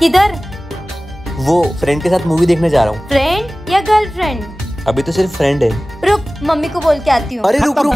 किधर? वो फ्रेंड के साथ मूवी देखने जा रहा हूँ। फ्रेंड या गर्लफ्रेंड अभी तो सिर्फ़ फ्रेंड है। रुक मम्मी को बोल के आती हूँ। अरे रुक रुक।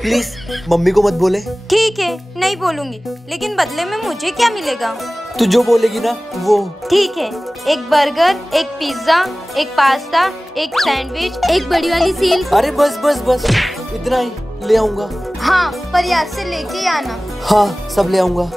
प्लीज़ मम्मी को मत बोले। ठीक है नहीं बोलूँगी। लेकिन बदले में मुझे क्या मिलेगा? तू जो बोलेगी ना वो। ठीक है एक बर्गर एक पिज्जा एक पास्ता एक सैंडविच एक बड़ी वाली सील अरे बस बस बस। इतना ही ले आऊँगा। हाँ पर याद से लेके आना। हाँ सब ले आऊँगा।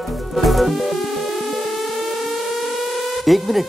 एक मिनट।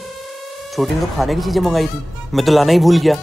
छोटी ने तो खाने की चीज़ें मंगाई थी। मैं तो लाना ही भूल गया।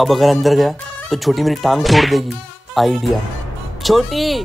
अब अगर अंदर गया तो छोटी मेरी टांग तोड़ देगी। आइडिया। छोटी!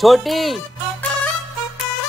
छोटी!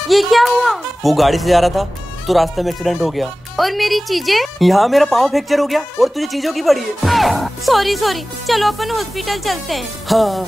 ये क्या हुआ? वो गाड़ी से जा रहा था तो रास्ते में एक्सीडेंट हो गया। और मेरी चीज़ें? यहाँ मेरा पाँव फ्रैक्चर हो गया और तुझे चीज़ों की पड़ी है। सॉरी सॉरी चलो अपन हॉस्पिटल चलते हैं। हाँ।